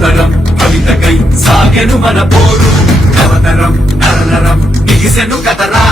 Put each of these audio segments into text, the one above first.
యువతరం కవితకై సాగెను మన పోరు. నవతరం నరనరం బిగిసెను కథరా.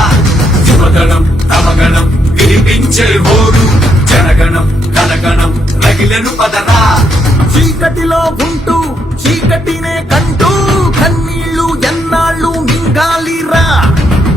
యువతరం తమగణం వినిపించే హోరు. జనగణం కనగణం రగిలెను పదరా. చీకటిలో ఉంటూ చీకటినే కంటూ కన్నీళ్ళు ఎన్నాళ్ళు మింగాలిరా.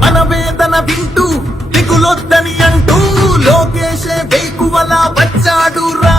మన వేదన వింటూ దిగులొద్దని అంటూ లోకేశే వేకువలా వచ్చాడు రా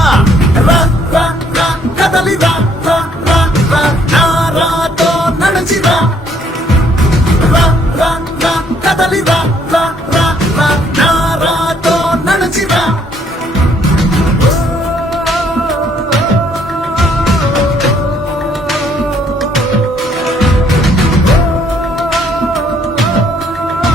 రా రా కదలిరా.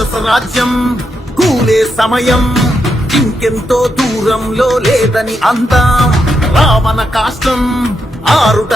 రాక్షస రాజ్యం కూలే సమయం ఇంకెంతో దూరంలో లేదని అందాం రావణ కాష్టం ఆరుట